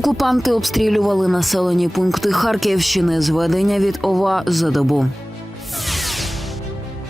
Окупанти обстрілювали населені пункти Харківщини. Зведення від ОВА за добу.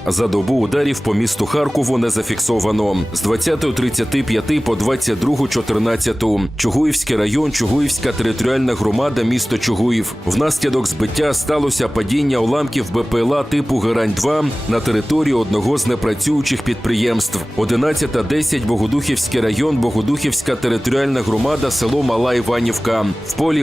За добу ударів по місту Харкову не зафіксовано. З 20.35 по 22.14. Чугуївський район, Чугуївська територіальна громада, місто Чугуїв. Внаслідок збиття сталося падіння уламків БПЛА типу Герань-2 на території одного з непрацюючих підприємств. 11.10 Богодухівський район, Богодухівська територіальна громада, село Мала Іванівка. В полі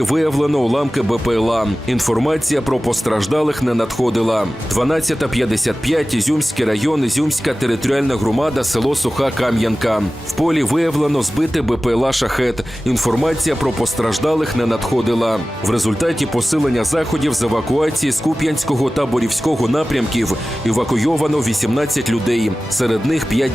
виявлено уламки БПЛА. Інформація про постраждалих не надходила. 12.55 Ізюмський район, Ізюмська територіальна громада, село Суха Кам'янка. В полі виявлено збите БПЛА шахет. Інформація про постраждалих не надходила. В результаті посилення заходів з евакуації з Куп'янського та Борівського напрямків евакуйовано 18 людей. Серед них 5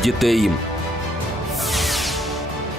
дітей.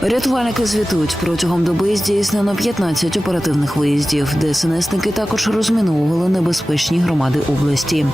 Рятувальники звітують протягом доби здійснено 15 оперативних виїздів. ДСНСники також розміновували небезпечні громади області.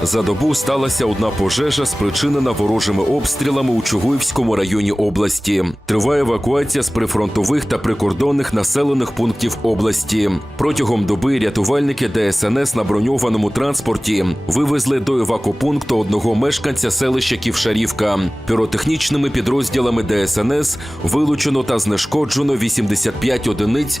За добу сталася одна пожежа, спричинена ворожими обстрілами у Чугуївському районі області. Триває евакуація з прифронтових та прикордонних населених пунктів області. Протягом доби рятувальники ДСНС на броньованому транспорті вивезли до евакопункту одного мешканця селища Ківшарівка. Піротехнічними підрозділами ДСНС вилучено та знешкоджено 85 одиниць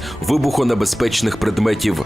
вибухонебезпечних предметів.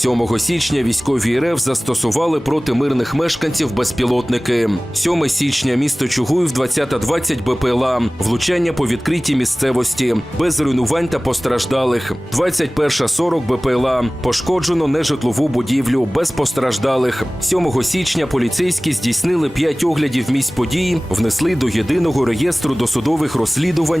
7 січня військові РФ застосували проти мирних мешканців безпілотники. 7 січня місто Чугуїв 20-20 БПЛА. Влучання по відкритій місцевості без руйнувань та постраждалих. 21-40 БПЛА. Пошкоджено нежитлову будівлю без постраждалих. 7 січня поліцейські здійснили 5 оглядів місць події, внесли до єдиного реєстру досудових розслідувань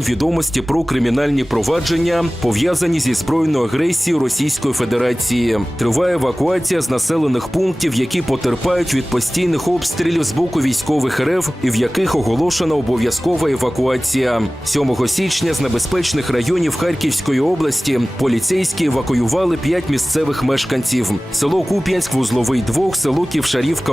відомості про кримінальні провадження, пов'язані зі збройною агресією Російської Федерації. Триває евакуація з населених пунктів, які потерпають від постійних обстрілів з боку військових РФ і в яких оголошена обов'язкова евакуація. 7 січня з небезпечних районів Харківської області поліцейські евакуювали п'ять місцевих мешканців: село Куп'янськ, вузловий двох, село Ківшарівка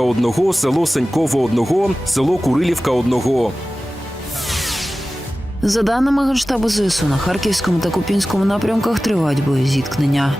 одного, село Саньково одного, село Курилівка одного. За даними Генштабу ЗСУ, на Харківському та Купінському напрямках тривають боєзіткнення.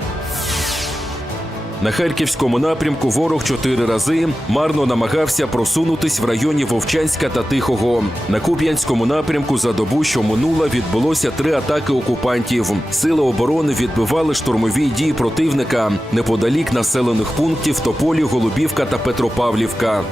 На харківському напрямку ворог чотири рази марно намагався просунутись в районі Вовчанська та Тихого. На Куп'янському напрямку за добу, що минула, відбулося три атаки окупантів. Сили оборони відбивали штурмові дії противника неподалік населених пунктів Тополі, Голубівка та Петропавлівка.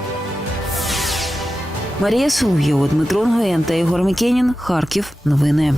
Марія Соловйова, Дмитро Нгоєн та Ігор Мікенін. Харків. Новини.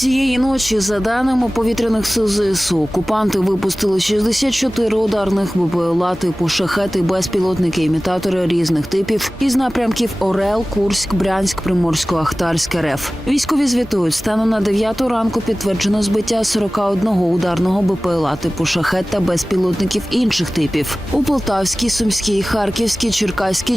Цієї ночі, за даними повітряних сил ЗСУ, окупанти випустили 64 ударних БПЛА типу шахети, безпілотники, імітатори різних типів із напрямків Орел, Курськ, Брянськ, Приморсько-Ахтарськ, РФ. Військові звітують, станом на 9 ранку підтверджено збиття 41 ударного БПЛА типу шахет та безпілотників інших типів у Полтавській, Сумській, Харківській, Черкаській,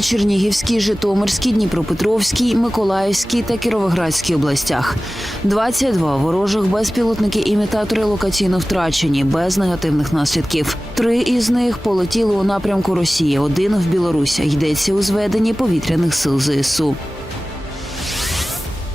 Чернігівській, Житомирській, Дніпропетровській, Миколаївській та Кіровоградській областях. 22 ворожих безпілотники імітатори локаційно втрачені без негативних наслідків. Три із них полетіли у напрямку Росії, один в Білорусь. Йдеться у зведенні повітряних сил ЗСУ.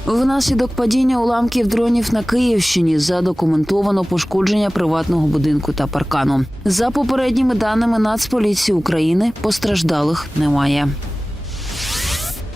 Внаслідок падіння уламків дронів на Київщині задокументовано пошкодження приватного будинку та паркану. За попередніми даними Нацполіції України постраждалих немає.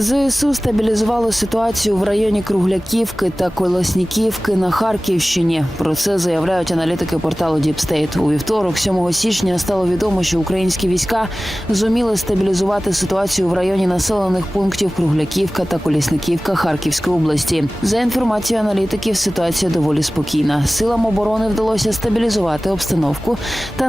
ЗСУ стабілізували ситуацію в районі Кругляківки та Колосніківки на Харківщині. Про це заявляють аналітики порталу Діпстейт. У вівторок, 7 січня, стало відомо, що українські війська зуміли стабілізувати ситуацію в районі населених пунктів Кругляківка та Колісниківка Харківської області. За інформацією аналітиків, ситуація доволі спокійна. Силам оборони вдалося стабілізувати обстановку та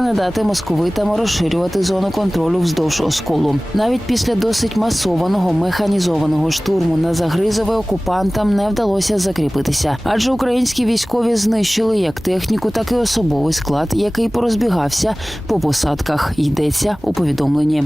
не дати московитам розширювати зону контролю вздовж осколу. Навіть після досить масованого механізації організованого штурму на Загризове окупантам не вдалося закріпитися, адже українські військові знищили як техніку, так і особовий склад, який порозбігався по посадках. Йдеться у повідомленні.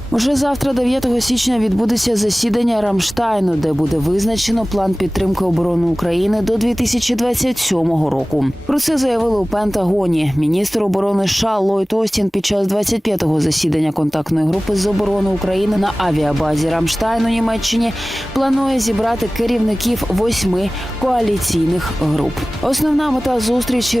Уже завтра, 9 січня, відбудеться засідання Рамштайну, де буде визначено план підтримки оборони України до 2027 року. Про це заявили у Пентагоні. Міністр оборони США Ллойд Остін під час 25-го засідання контактної групи з оборони України на авіабазі Рамштайн у Німеччині планує зібрати керівників восьми коаліційних груп. Основна мета зустрічі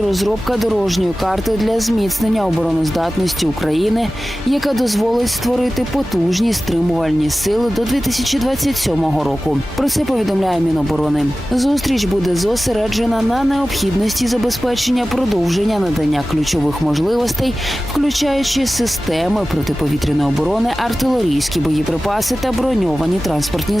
розробка дорожньої карти для зміцнення обороноздатності України, яка дозволить створити потужні стримувальні сили до 2027 року. Про це повідомляє Міноборони. Зустріч буде зосереджена на необхідності забезпечення продовження надання ключових можливостей, включаючи системи протиповітряної оборони, артилерійські боєприпаси та броньовані транспортні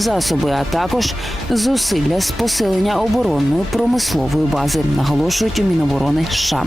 засоби, а також зусилля з посилення оборонної промислової бази, наголошують у Міноборони США.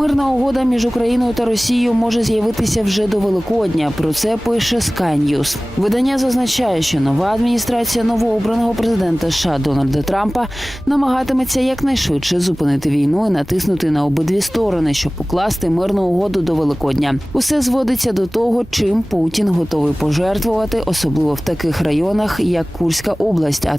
Мирна угода між Україною та Росією може з'явитися вже до Великодня. Про це пише Sky News. Видання зазначає, що нова адміністрація новообраного президента США Дональда Трампа намагатиметься якнайшвидше зупинити війну і натиснути на обидві сторони, щоб укласти мирну угоду до Великодня. Усе зводиться до того, чим Путін готовий пожертвувати, особливо в таких районах, як Курська область, а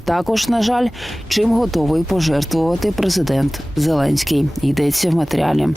також, на жаль, чим готовий пожертвувати президент Зеленський. Йдеться в матеріалі.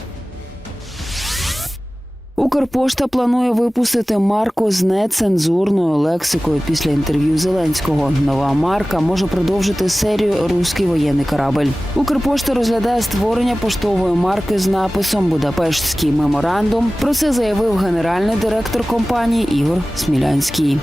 Укрпошта планує випустити марку з нецензурною лексикою після інтерв'ю Зеленського. Нова марка може продовжити серію Руський воєнний корабель. Укрпошта розглядає створення поштової марки з написом Будапештський меморандум. Про це заявив генеральний директор компанії Ігор Смілянський.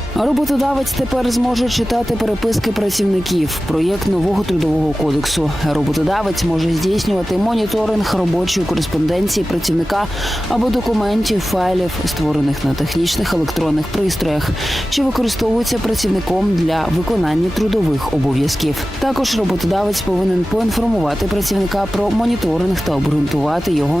Роботодавець тепер зможе читати переписки працівників. Проєкт нового трудового кодексу. Роботодавець може здійснювати моніторинг робочої кореспонденції працівника або документів, файлів, створених на технічних електронних пристроях, що використовуються працівником для виконання трудових обов'язків. Також роботодавець повинен поінформувати працівника про моніторинг та обґрунтувати його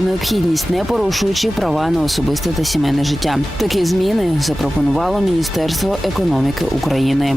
необхідність, не порушуючи права на особисте та сімейне життя. Такі зміни запропонувало Міністерство економіки України.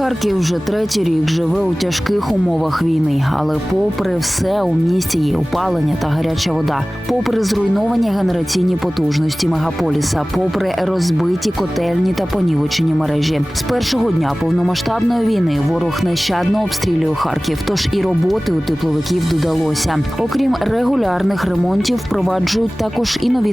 Харків вже третій рік живе у тяжких умовах війни, але попри все у місті є опалення та гаряча вода, попри зруйновані генераційні потужності мегаполіса, попри розбиті котельні та понівечені мережі. З першого дня повномасштабної війни ворог нещадно обстрілює Харків. Тож і роботи у тепловиків додалося. Окрім регулярних ремонтів, впроваджують також і нові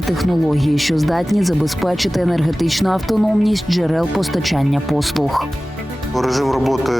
технології, що здатні забезпечити енергетичну автономність джерел постачання послуг. Режим роботи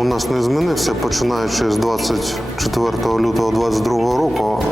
у нас не змінився. Починаючи з 24 лютого 2022 року,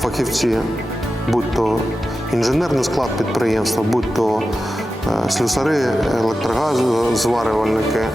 фахівці, будь то інженерний склад підприємства, будь то е, слюсари, електрогаззварювальники, е,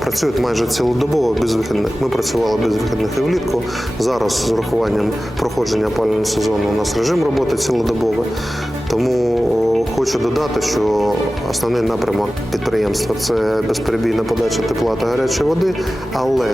працюють майже цілодобово без вихідних. Ми працювали без вихідних і влітку. Зараз з урахуванням проходження опалювального сезону у нас режим роботи цілодобовий. Тому хочу додати, що основний напрямок підприємства це безперебійна подача тепла та гарячої води, але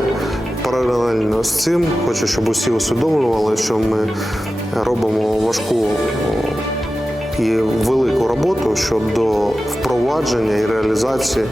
паралельно з цим хочу, щоб усі усвідомлювали, що ми робимо важку і велику роботу щодо впровадження і реалізації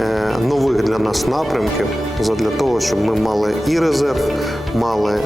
е, нових для нас напрямків для того, щоб ми мали і резерв, мали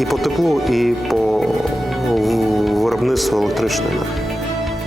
і по теплу, і по виробництву електричної енергії.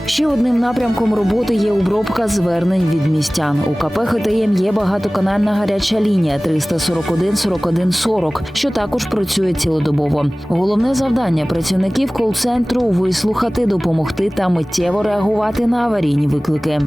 Ще одним напрямком роботи є обробка звернень від містян. У КП ХТМ є багатоканальна гаряча лінія 341 41 40, що також працює цілодобово. Головне завдання працівників кол-центру вислухати, допомогти та миттєво реагувати на аварійні виклики.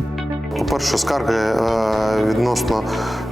По-перше, скарги е, відносно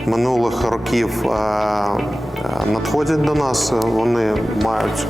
минулих років е, е, надходять до нас. Вони мають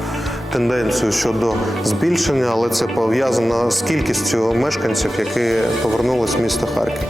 тенденцію щодо збільшення, але це пов'язано з кількістю мешканців, які повернулись в місто Харків.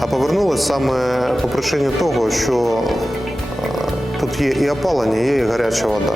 А повернулись саме по причині того, що е, тут є і опалення, є і гаряча вода.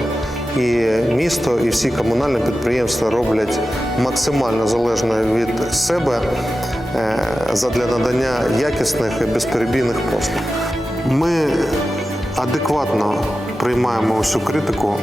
І місто, і всі комунальні підприємства роблять максимально залежно від себе е, задля надання якісних і безперебійних послуг. Ми адекватно приймаємо усю критику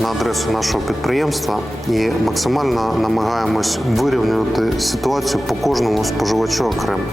на адресу нашого підприємства і максимально намагаємось вирівнювати ситуацію по кожному споживачу окремо.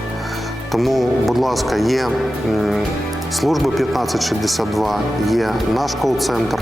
Тому, будь ласка, є м, служба 1562, є наш кол-центр.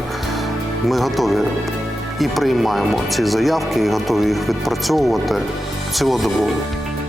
Ми готові і приймаємо ці заявки, і готові їх відпрацьовувати цілодобово.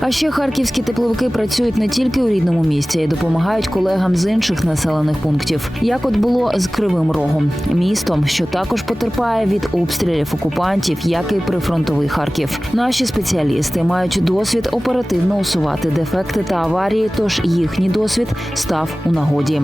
А ще харківські тепловики працюють не тільки у рідному місті, й допомагають колегам з інших населених пунктів. Як от було з Кривим Рогом, містом, що також потерпає від обстрілів окупантів, як і прифронтовий Харків. Наші спеціалісти мають досвід оперативно усувати дефекти та аварії, тож їхній досвід став у нагоді.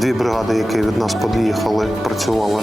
Дві бригади, які від нас під'їхали, працювали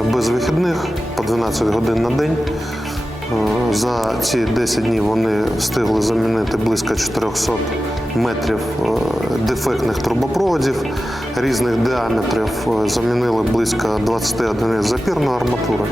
е, без вихідних по 12 годин на день. Е, За ці 10 днів вони встигли замінити близько 400 метрів е, дефектних трубопроводів різних діаметрів. Е, Замінили близько 20 одиниць запірної арматури.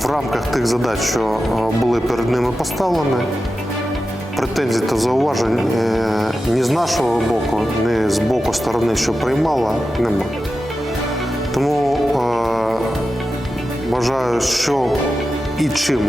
В рамках тих задач, що були перед ними поставлені, претензій та зауважень ні з нашого боку, ні з боку сторони, що приймала, нема. Тому вважаю, що і чим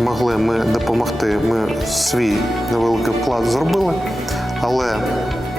могли ми допомогти, ми свій невеликий вклад зробили. Але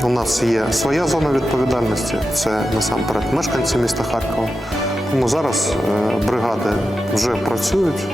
у нас є своя зона відповідальності, це насамперед мешканці міста Харкова. Тому зараз е, бригади вже працюють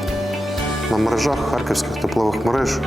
на мережах харківських теплових мереж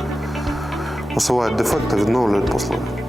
усувають дефекти, відновлюють послуги.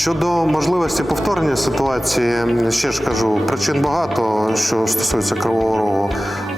Щодо можливості повторення ситуації, ще ж кажу, причин багато, що стосується кривого рогу.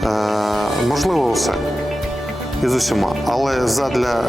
Е, можливо, все і з усіма. Але задля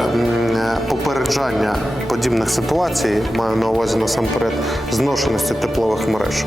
попереджання подібних ситуацій, маю на увазі насамперед зношеності теплових мереж.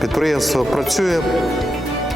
Підприємство працює,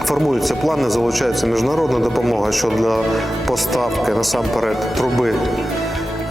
формуються плани, залучається міжнародна допомога щодо поставки насамперед труби.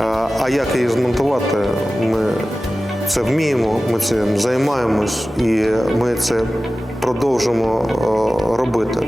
Е, А як її змонтувати, ми це вміємо, ми цим займаємось і ми це продовжимо е, робити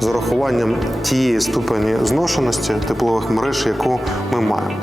з урахуванням тієї ступені зношеності теплових мереж, яку ми маємо.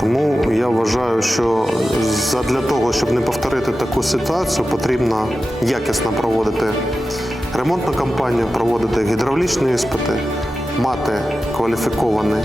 Тому я вважаю, що для того, щоб не повторити таку ситуацію, потрібно якісно проводити ремонтну кампанію, проводити гідравлічні іспити, мати кваліфікований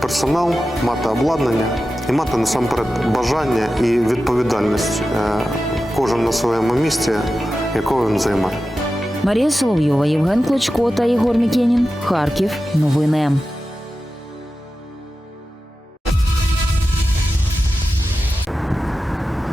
персонал, мати обладнання і мати насамперед бажання і відповідальність е, кожен на своєму місці, якого він займає. Марія Соловйова, Євген Клочко та Єгор Мікенін. Харків. Новини.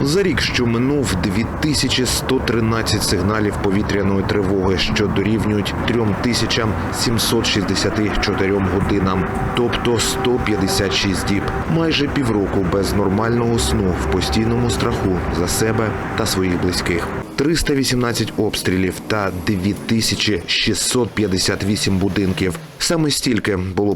За рік, що минув 2113 сигналів повітряної тривоги, що дорівнюють 3764 годинам, тобто 156 діб, майже півроку без нормального сну в постійному страху за себе та своїх близьких. 318 обстрілів та 2658 будинків. Саме стільки було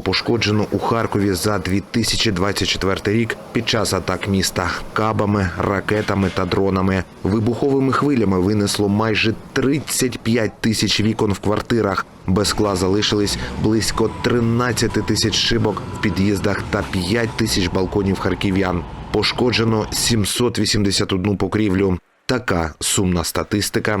пошкоджено у Харкові за 2024 рік під час атак міста кабами, ракетами та дронами. Вибуховими хвилями винесло майже 35 тисяч вікон в квартирах. Без скла залишились близько 13 тисяч шибок в під'їздах та 5 тисяч балконів харків'ян. Пошкоджено 781 покрівлю. Така сумна статистика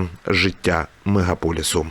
життя мегаполісу.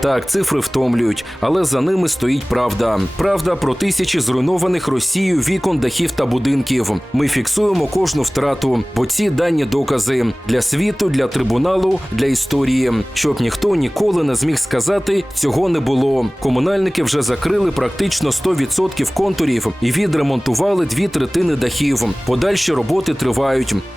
Так, цифри втомлюють, але за ними стоїть правда. Правда про тисячі зруйнованих Росією вікон, дахів та будинків. Ми фіксуємо кожну втрату, бо ці дані докази для світу, для трибуналу, для історії, щоб ніхто ніколи не зміг сказати, цього не було. Комунальники вже закрили практично 100% контурів і відремонтували дві третини дахів. Подальші роботи тривають.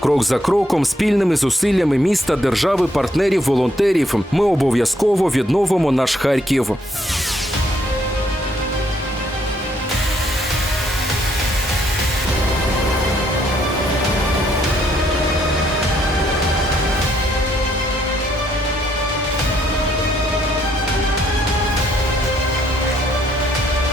Крок за кроком, спільними зусиллями міста, держави, партнерів, волонтерів. Ми обов'язково відновимо наш Харків.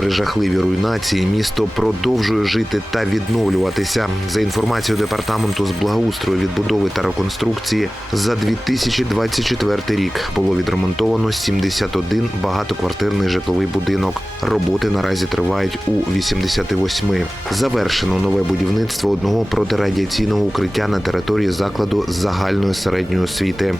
Попри жахливі руйнації, місто продовжує жити та відновлюватися. За інформацією департаменту з благоустрою, відбудови та реконструкції, за 2024 рік було відремонтовано 71 багатоквартирний житловий будинок. Роботи наразі тривають у 88. Завершено нове будівництво одного протирадіаційного укриття на території закладу загальної середньої освіти.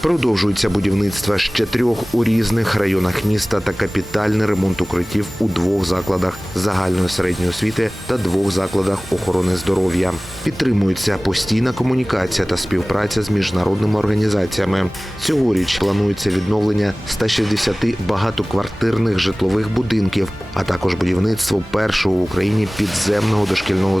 Продовжується будівництво ще трьох у різних районах міста та капітальний ремонт укриттів у двох закладах загальної середньої освіти та двох закладах охорони здоров'я. Підтримується постійна комунікація та співпраця з міжнародними організаціями. Цьогоріч планується відновлення 160 багатоквартирних житлових будинків, а також будівництво першого в Україні підземного дошкільного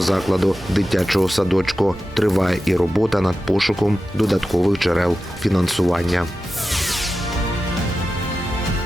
закладу дитячого садочку. Триває і робота над пошуком додаткових джерел фінансування.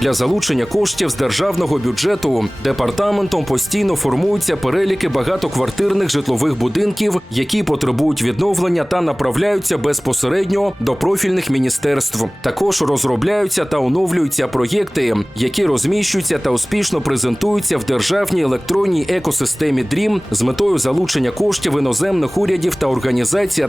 Для залучення коштів з державного бюджету департаментом постійно формуються переліки багатоквартирних житлових будинків, які потребують відновлення та направляються безпосередньо до профільних міністерств. Також розробляються та оновлюються проєкти, які розміщуються та успішно презентуються в державній електронній екосистемі DREAM з метою залучення коштів іноземних урядів та організацій, а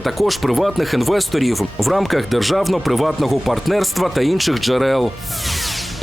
також приватних інвесторів в рамках державно-приватного партнерства та інших джерел.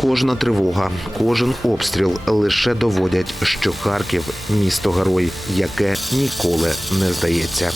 Кожна тривога, кожен обстріл лише доводять, що Харків місто герой, яке ніколи не здається.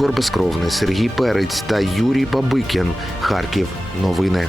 Ігор Безкровний, Сергій Перець та Юрій Бабикін. Харків. Новини.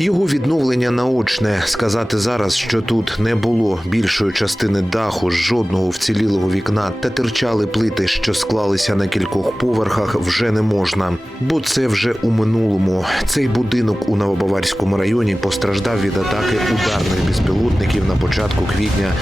Його відновлення наочне. Сказати зараз, що тут не було більшої частини даху, жодного вцілілого вікна та терчали плити, що склалися на кількох поверхах, вже не можна. Бо це вже у минулому. Цей будинок у Новобаварському районі постраждав від атаки ударних безпілотників на початку квітня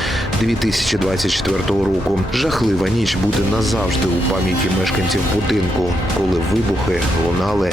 2024 року. Жахлива ніч буде назавжди у пам'яті мешканців будинку, коли вибухи лунали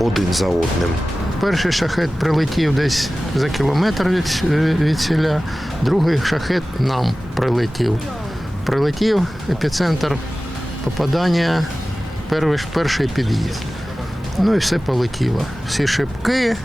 один за одним. Перший шахет прилетів десь за кілометр від, від селя, другий шахет нам прилетів. Прилетів епіцентр попадання, перший, перший під'їзд. Ну і все полетіло. Всі шибки,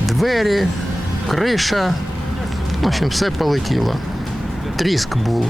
двері, криша. В общем, все полетіло. Тріск був.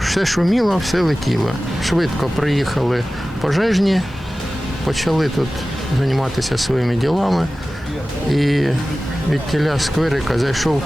Все шуміло, все летіло. Швидко приїхали пожежні, почали тут займатися своїми ділами. І від тіля скверика зайшов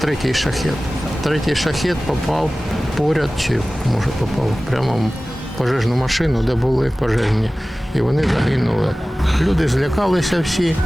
третій шахет. Третій шахет попав поряд, чи може попав прямо в пожежну машину, де були пожежні. І вони загинули. Люди злякалися всі,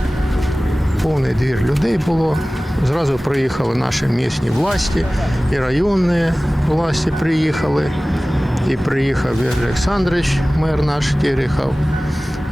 повний двір людей було. Зразу приїхали наші місні власті, і районні власті приїхали. І приїхав Віктор Олександрович, мер наш Терехов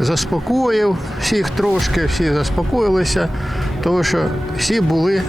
заспокоїв всіх трошки, всі заспокоїлися, тому що всі були,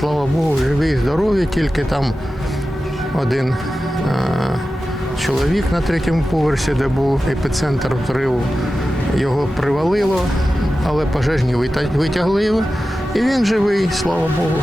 слава Богу, живі і здорові, тільки там один е, чоловік на третьому поверсі, де був епіцентр взриву, його привалило, але пожежні витягли його, і він живий, слава Богу.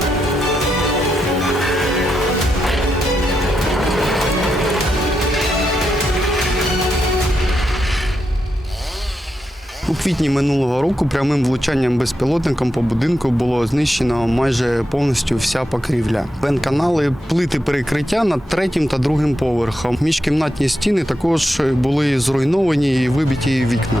Квітні минулого року прямим влучанням безпілотником по будинку було знищено майже повністю вся покрівля. Венканали, плити перекриття над третім та другим поверхом. Міжкімнатні стіни також були зруйновані і вибиті вікна.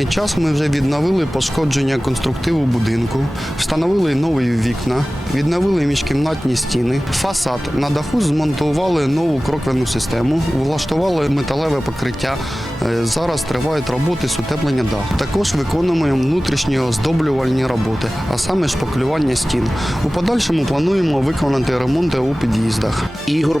Даний час ми вже відновили пошкодження конструктиву будинку, встановили нові вікна, відновили міжкімнатні стіни. Фасад на даху змонтували нову кроквенну систему, влаштували металеве покриття. Е, Зараз тривають роботи з утеплення даху. Також виконуємо внутрішні оздоблювальні роботи, а саме шпаклювання стін. У подальшому плануємо виконати ремонти у під'їздах. Ігор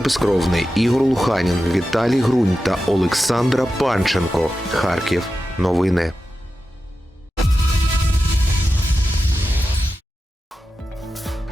Безкровний, Ігор Луханін, Віталій Грунь та Олександра Панченко. Харків. Новини.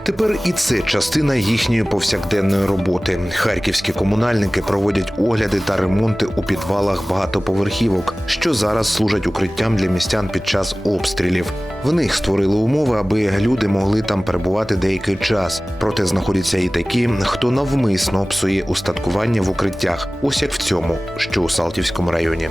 Тепер і це частина їхньої повсякденної роботи. Харківські комунальники проводять огляди та ремонти у підвалах багатоповерхівок, що зараз служать укриттям для містян під час обстрілів. В них створили умови, аби люди могли там перебувати деякий час. Проте знаходяться і такі, хто навмисно псує устаткування в укриттях. Ось як в цьому, що у Салтівському районі.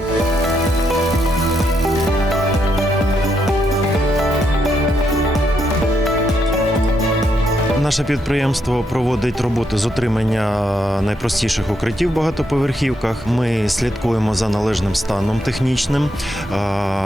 Наше підприємство проводить роботи з отримання найпростіших укриттів в багатоповерхівках. Ми слідкуємо за належним станом технічним, е,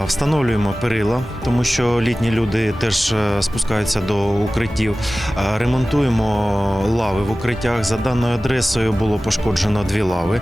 встановлюємо перила, тому що літні люди теж е, спускаються до укриттів. Е, Ремонтуємо лави в укриттях. За даною адресою було пошкоджено дві лави.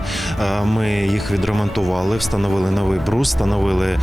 Е, Ми їх відремонтували, встановили новий брус, встановили е,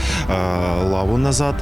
лаву назад.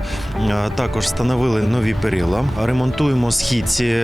Е, Також встановили нові перила. Ремонтуємо східці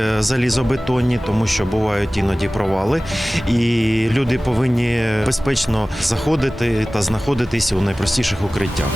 залізобетонні, тому що бувають іноді провали, і люди повинні безпечно заходити та знаходитись у найпростіших укриттях.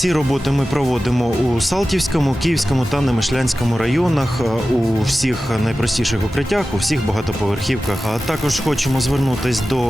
Ці роботи ми проводимо у Салтівському, Київському та Немишлянському районах е, у всіх найпростіших укриттях, у всіх багатоповерхівках. А також хочемо звернутися до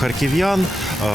харків'ян. Е,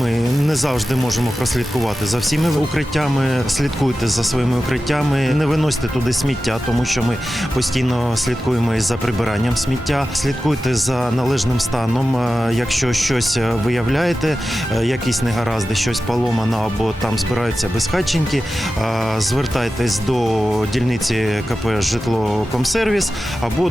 Ми не завжди можемо прослідкувати за всіми укриттями. Слідкуйте за своїми укриттями, не виносьте туди сміття, тому що ми постійно слідкуємо за прибиранням сміття. Слідкуйте за належним станом. Е, Якщо щось виявляєте, якісь негаразди, щось поломано або там збираються безхатченьки, е, звертайтесь до дільниці КП Житлокомсервіс або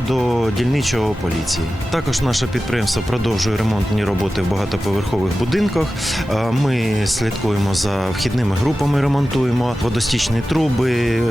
до дільничого поліції. Також наше підприємство продовжує ремонтні роботи в багатоповерхових будинках. Ми слідкуємо за вхідними групами, ремонтуємо водостічні труби, е,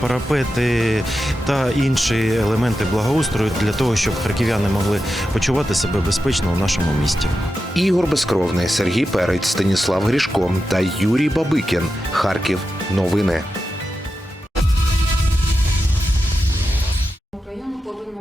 парапети та інші елементи благоустрою для того, щоб харків'яни могли почувати себе безпечно у нашому місті. Ігор Безкровний, Сергій Перець, Станіслав Грішко та Юрій Бабикін. Харків. Новини.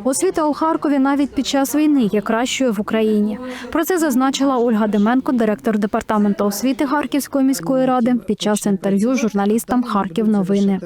Освіта у Харкові навіть під час війни є кращою в Україні. Про це зазначила Ольга Деменко, директор департаменту освіти Харківської міської ради, під час інтерв'ю журналістам Харків новини.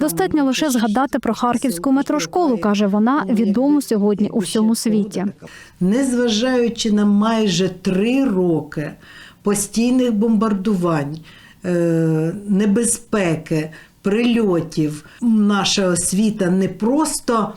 Достатньо лише згадати про харківську метрошколу, каже вона, відому сьогодні у всьому світі. незважаючи на майже три роки постійних бомбардувань, небезпеки, прильотів, наша освіта не просто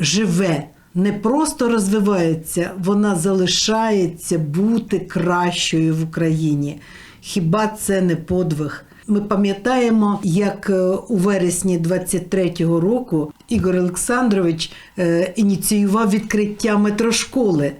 живе, не просто розвивається, вона залишається бути кращою в Україні. Хіба це не подвиг? Ми пам'ятаємо, як е, у вересні 23-го року Ігор Олександрович е, ініціював відкриття метрошколи.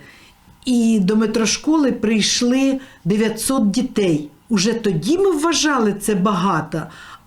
І до метрошколи прийшли 900 дітей. Уже тоді ми вважали це багато.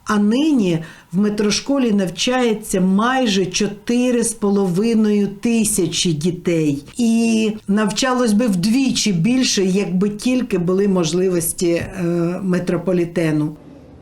А нині в метрошколі навчається майже 4,5 тисячі дітей. І навчалось би вдвічі більше, якби тільки були можливості е, метрополітену.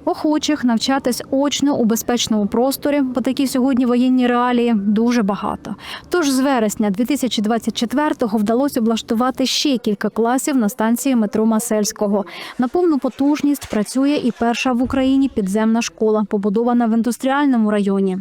Охочих навчатись очно у безпечному просторі, бо такі сьогодні воєнні реалії дуже багато. Тож з вересня 2024-го вдалося облаштувати ще кілька класів на станції метро Масельського. На повну потужність працює і перша в Україні підземна школа, побудована в індустріальному районі.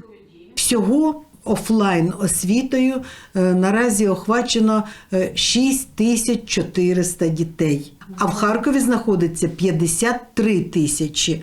Всього офлайн освітою е, наразі охвачено е, 6400 дітей. А в Харкові знаходиться 53 тисячі.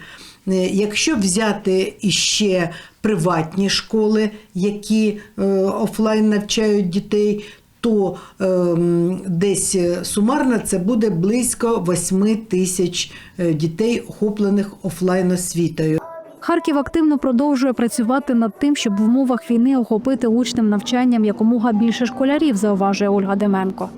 Е, Якщо взяти іще приватні школи, які е, офлайн навчають дітей, то ем, десь сумарно це буде близько 8 тисяч е, дітей, охоплених офлайн освітою. Харків активно продовжує працювати над тим, щоб в умовах війни охопити учнем навчанням якомога більше школярів, зауважує Ольга Деменко.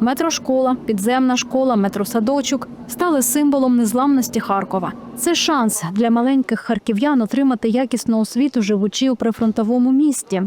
Метрошкола, підземна школа, метросадочок стали символом незламності Харкова. Це шанс для маленьких харків'ян отримати якісну освіту, живучи у прифронтовому місті.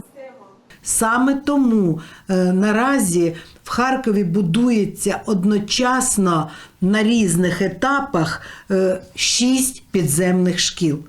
Саме тому е, наразі в Харкові будується одночасно на різних етапах е, шість підземних шкіл.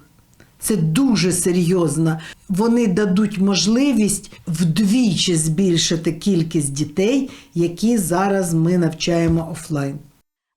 Це дуже серйозно. Вони дадуть можливість вдвічі збільшити кількість дітей, які зараз ми навчаємо офлайн.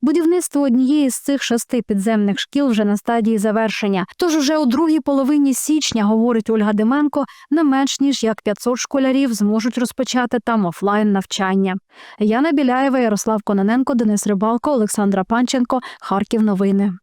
Будівництво однієї з цих шести підземних шкіл вже на стадії завершення. Тож уже у другій половині січня, говорить Ольга Деменко, не менш ніж як 500 школярів зможуть розпочати там офлайн навчання. Яна Біляєва, Ярослав Кононенко, Денис Рибалко, Олександра Панченко. Харків. Новини.